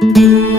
Música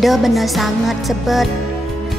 Dah benar sangat sebab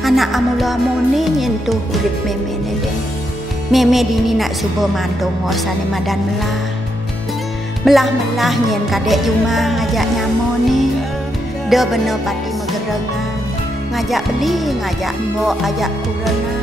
anak amula amone nyentuh urip meme nede. Meme dini nak subuh mantong ngosane madan melah. Melah-melah nyen kadek cuma ngajak nyamone. Dah benar pati megerengan. ngajak beli ngajak mbok ajak kurana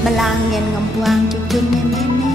melangin ngembuang cucun meme ni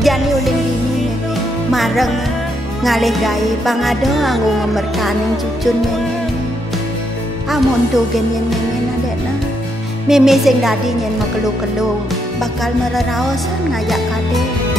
jani uling ini meme mareng ngalih gai pangado anggo ngemerkaning cucun meme ni amon tu genyen meme na. Dekna meme sing dadi nyen makelu-kelu bakal mereraosan ngajak kade